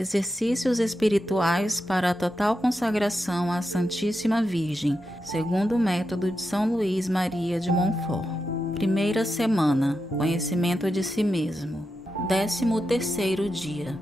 Exercícios espirituais para a total consagração à Santíssima Virgem, segundo o método de São Luís Maria de Montfort. Primeira semana: Conhecimento de si mesmo. Décimo terceiro dia.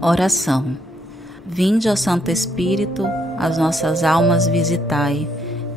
Oração. Vinde ao Santo Espírito, as nossas almas visitai.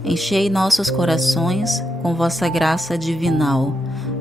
Enchei nossos corações com vossa graça divinal.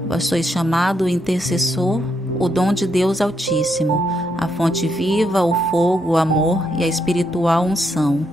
Vós sois chamado intercessor o dom de Deus Altíssimo, a fonte viva, o fogo, o amor e a espiritual unção.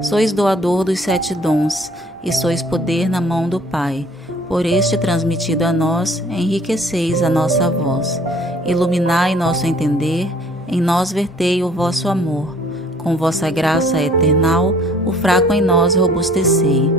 Sois doador dos sete dons e sois poder na mão do Pai. Por este transmitido a nós, enriqueceis a nossa voz. Iluminai nosso entender, em nós vertei o vosso amor. Com vossa graça eternal, o fraco em nós robustecei.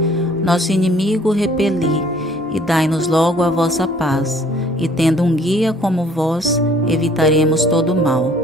Nosso inimigo repeli, e dai-nos logo a vossa paz e tendo um guia como vós, evitaremos todo mal.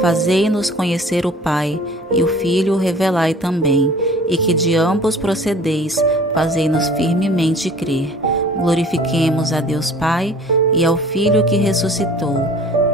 Fazei-nos conhecer o Pai, e o Filho revelai também, e que de ambos procedeis, fazei-nos firmemente crer. Glorifiquemos a Deus Pai e ao Filho que ressuscitou,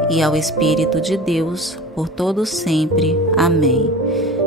e ao Espírito de Deus, por todo sempre. Amém.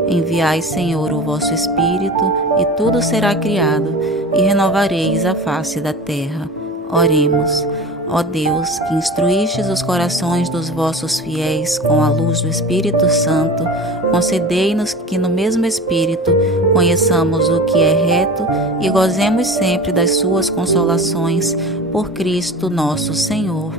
Enviai, Senhor, o vosso Espírito, e tudo será criado, e renovareis a face da terra. Oremos. Ó Deus, que instruístes os corações dos vossos fiéis com a luz do Espírito Santo, concedei-nos que no mesmo Espírito conheçamos o que é reto e gozemos sempre das suas consolações por Cristo nosso Senhor.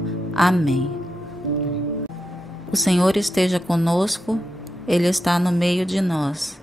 Amém. O Senhor esteja conosco, Ele está no meio de nós.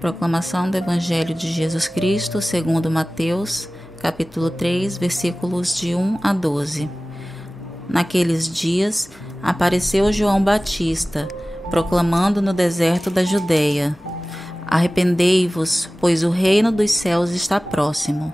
Proclamação do Evangelho de Jesus Cristo segundo Mateus, capítulo 3, versículos de 1 a 12. Naqueles dias, apareceu João Batista, proclamando no deserto da Judéia: Arrependei-vos, pois o reino dos céus está próximo.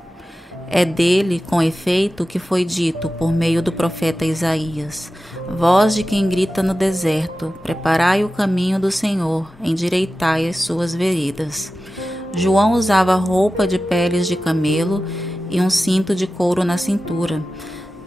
É dele, com efeito, que foi dito por meio do profeta Isaías: Voz de quem grita no deserto: Preparai o caminho do Senhor, endireitai as suas veredas. João usava roupa de peles de camelo e um cinto de couro na cintura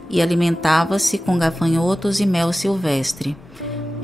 e alimentava-se com gafanhotos e mel silvestre.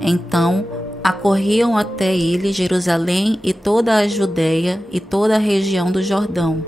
Então acorriam até ele Jerusalém e toda a Judéia e toda a região do Jordão.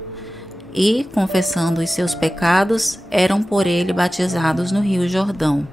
E, confessando os seus pecados, eram por ele batizados no rio Jordão.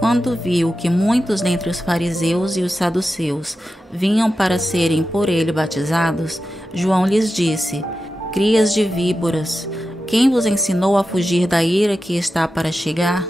Quando viu que muitos dentre os fariseus e os saduceus vinham para serem por ele batizados, João lhes disse: Crias de víboras, quem vos ensinou a fugir da ira que está para chegar?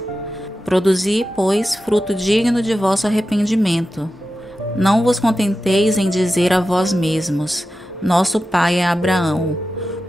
Produzi, pois, fruto digno de vosso arrependimento. Não vos contenteis em dizer a vós mesmos: Nosso pai é Abraão.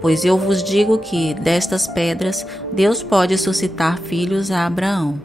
Pois eu vos digo que, destas pedras, Deus pode suscitar filhos a Abraão.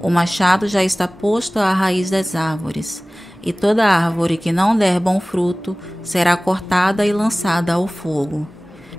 O machado já está posto à raiz das árvores, e toda árvore que não der bom fruto será cortada e lançada ao fogo.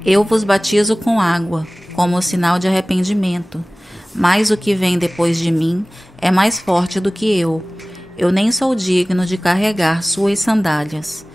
Eu vos batizo com água, como sinal de arrependimento, mas o que vem depois de mim é mais forte do que eu. Eu nem sou digno de carregar suas sandálias.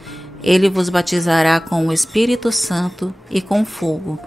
Ele vos batizará com o Espírito Santo e com fogo.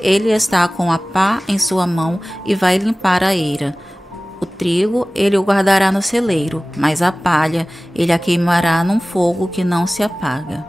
Ele está com a pá em sua mão e vai limpar a eira. O trigo ele o guardará no celeiro, mas a palha ele a queimará num fogo que não se apaga.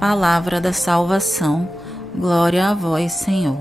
Palavra da salvação. Glória a vós, Senhor.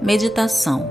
Meditação: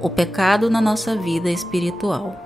O pecado na nossa vida espiritual.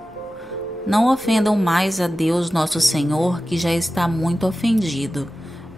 Não ofendam mais a Deus nosso Senhor, que já está muito ofendido.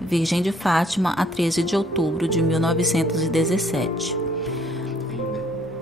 Virgem de Fátima, a 13 de outubro de 1917.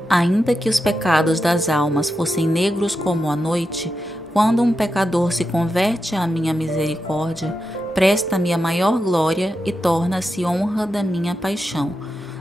Ainda que os pecados das almas fossem negros como a noite, quando um pecador se converte à minha misericórdia, presta-me a maior glória e torna-se honra da minha paixão.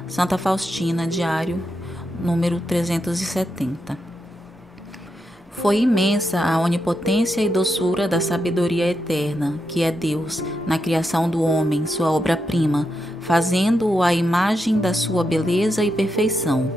Santa Faustina, Diário, número 370. Foi imensa a onipotência e doçura da sabedoria eterna, que é Deus, na criação do homem, sua obra-prima, fazendo-o à imagem da sua beleza e perfeição.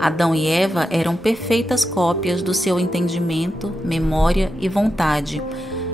Adão e Eva eram perfeitas cópias do seu entendimento, memória e vontade,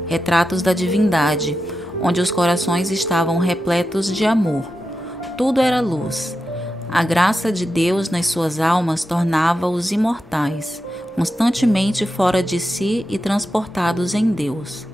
retratos da divindade, onde os corações estavam repletos de amor. Tudo era luz. A graça de Deus nas suas almas tornava-os imortais, constantemente fora de si e transportados em Deus.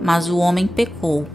Mas o homem pecou,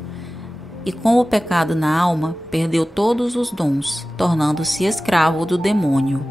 e com o pecado na alma, perdeu todos os dons, tornando-se escravo do demônio.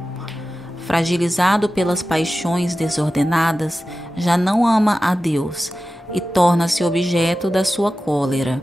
Fragilizado pelas paixões desordenadas, já não ama a Deus e torna-se objeto da sua cólera.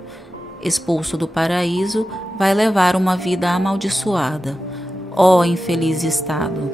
Expulso do paraíso, vai levar uma vida amaldiçoada. Ó oh, infeliz estado!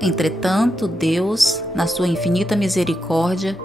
Entretanto, Deus, na sua infinita misericórdia,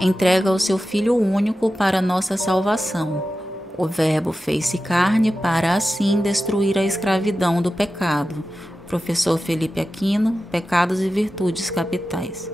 entrega o seu Filho único para nossa salvação. O Verbo fez-se carne para assim destruir a escravidão do pecado. Professor Felipe Aquino, Pecados e Virtudes Capitais.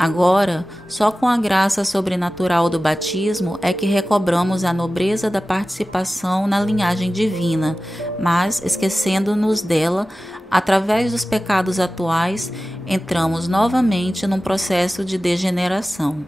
Agora, só com a graça sobrenatural do batismo é que recobramos a nobreza da participação na linhagem divina, mas, esquecendo-nos dela, através dos pecados atuais, entramos novamente num processo de degeneração.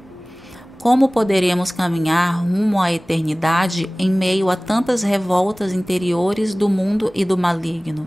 Como poderemos caminhar rumo à eternidade em meio a tantas revoltas interiores do mundo e do maligno?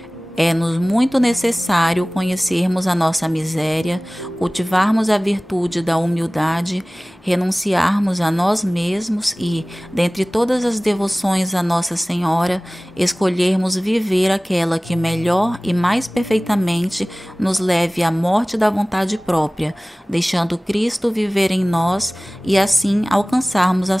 É-nos muito necessário conhecermos a nossa miséria, cultivarmos a virtude da humildade, renunciarmos a nós mesmos e, dentre todas as devoções a Nossa Senhora, escolhermos viver aquela que melhor e mais perfeitamente nos leve à morte da vontade própria, deixando Cristo viver em nós e assim alcançarmos a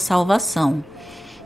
salvação.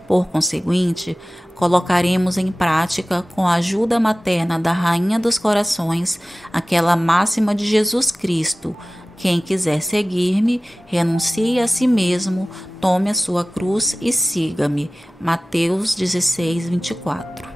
Por conseguinte, colocaremos em prática, com a ajuda materna da Rainha dos Corações, aquela máxima de Jesus Cristo: quem quiser seguir-me, renuncie a si mesmo, tome a sua cruz e siga-me. Mateus 16, 24.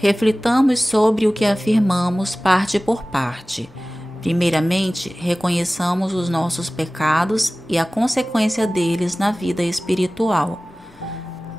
Reflitamos sobre o que afirmamos parte por parte. Primeiramente, reconheçamos os nossos pecados e a consequência deles na vida espiritual.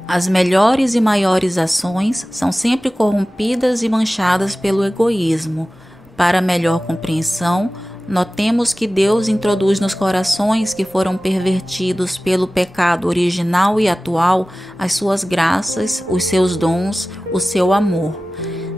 As melhores e maiores ações são sempre corrompidas e manchadas pelo egoísmo. Para melhor compreensão, notemos que Deus introduz nos corações que foram pervertidos pelo pecado original e atual as suas graças, os seus dons, o seu amor.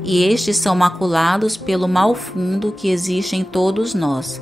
E estes são maculados pelo mal fundo que existe em todos nós.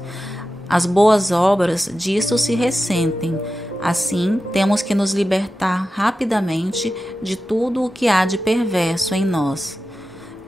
As boas obras disso se ressentem Assim, temos que nos libertar rapidamente de tudo o que há de perverso em nós.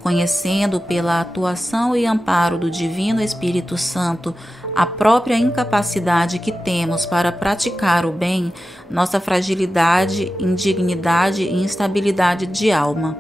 Conhecendo pela atuação e amparo do Divino Espírito Santo a própria incapacidade que temos para praticar o bem, nossa fragilidade, indignidade e instabilidade de alma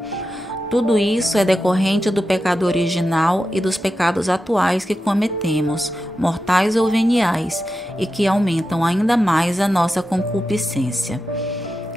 tudo isso é decorrente do pecado original e dos pecados atuais que cometemos, mortais ou veniais, e que aumentam ainda mais a nossa concupiscência.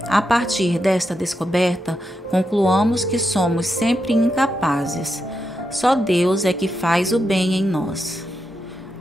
A partir desta descoberta, concluamos que somos sempre incapazes. Só Deus é que faz o bem em nós.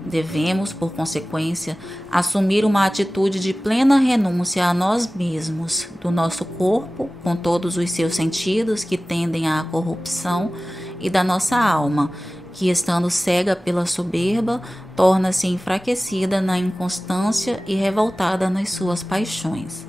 Devemos, por consequência, assumir uma atitude de plena renúncia a nós mesmos, do nosso corpo, com todos os seus sentidos que tendem à corrupção, e da nossa alma, que, estando cega pela soberba, torna-se enfraquecida na inconstância e revoltada nas suas paixões.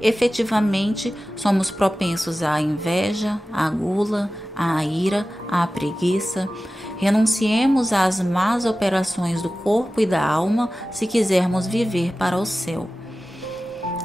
Efetivamente, somos propensos à inveja, à gula, à ira, à preguiça Renunciemos às más operações do corpo e da alma se quisermos viver para o céu.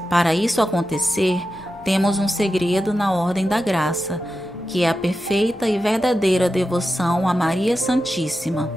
Para isso acontecer, temos um segredo na ordem da graça, que é a perfeita e verdadeira devoção a Maria Santíssima.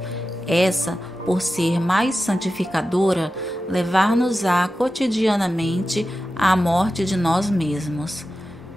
Essa, por ser mais santificadora, levar-nos-á cotidianamente à morte de nós mesmos.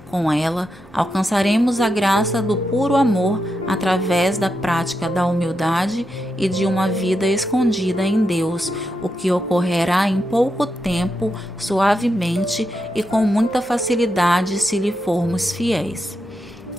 Com ela, alcançaremos a graça do puro amor através da prática da humildade e de uma vida escondida em Deus, o que ocorrerá em pouco tempo, suavemente e com muita facilidade se lhe formos fiéis.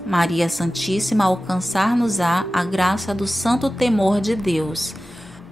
Maria Santíssima alcançar-nos-á a graça do santo temor de Deus,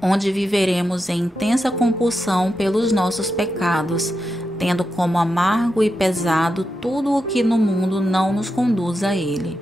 onde viveremos em intensa compulsão pelos nossos pecados, tendo como amargo e pesado tudo o que no mundo não nos conduz a Ele.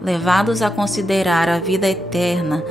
Levados a considerar a vida eterna,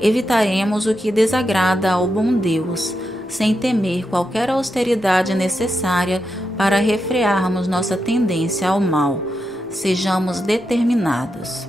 evitaremos o que desagrada ao bom Deus, sem temer qualquer austeridade necessária para refrearmos nossa tendência ao mal. Sejamos determinados.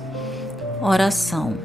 Oração.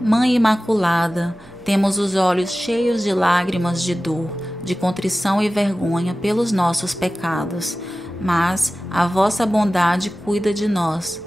Mãe Imaculada, temos os olhos cheios de lágrimas de dor, de contrição e vergonha pelos nossos pecados, mas a vossa bondade cuida de nós.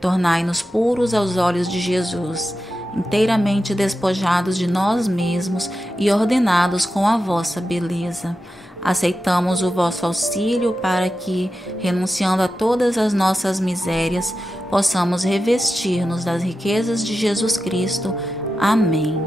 Tornai-nos puros aos olhos de Jesus, inteiramente despojados de nós mesmos e ordenados com a vossa beleza. Aceitamos o vosso auxílio para que, renunciando a todas as nossas misérias, possamos revestir-nos das riquezas de Jesus Cristo. Amém.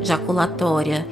Jaculatória.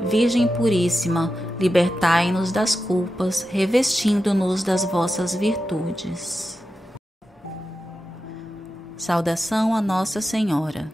Virgem Puríssima, libertai-nos das culpas, revestindo-nos das vossas virtudes. Saudação a Nossa Senhora.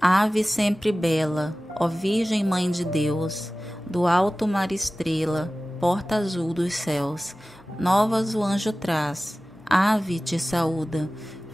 Ave sempre bela, ó Virgem Mãe de Deus, do alto mar estrela, porta azul dos céus, novas o anjo traz, ave te saúda,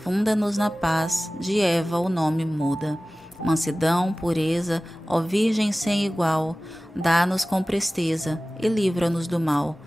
funda-nos na paz, de Eva o nome muda. Mansidão, pureza, ó Virgem sem igual, dá-nos com presteza e livra-nos do mal.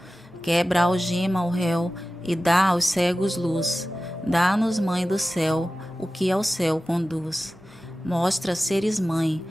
Quebra a algema ao réu e dá aos cegos luz. Dá-nos, Mãe do céu, o que ao céu conduz. Mostra seres mãe,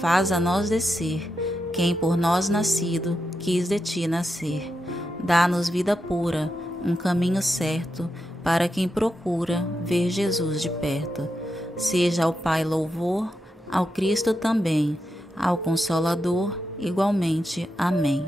faz a nós descer quem por nós nascido quis de ti nascer. Dá-nos vida pura, um caminho certo para quem procura ver Jesus de perto. Seja ao Pai louvor, ao Cristo também, ao Consolador igualmente. Amém.